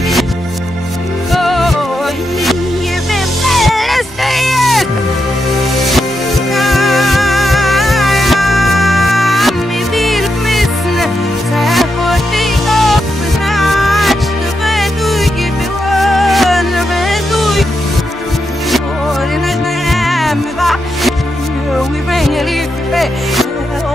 you.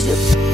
Adore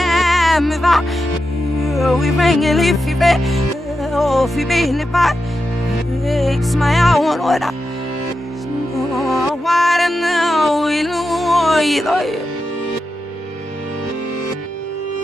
nämme va Och vi ringer liv i bä Och vi bille ba It's my own order. Why know we know either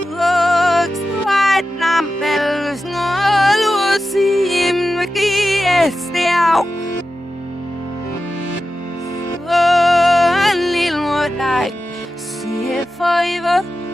Looks like bells no Lucy McGee este out Little more like See if I ever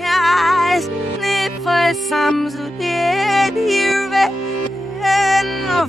Ja, is niet voor sam zo dit hier weg en of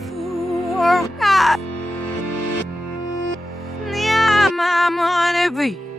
Ja, mama, on every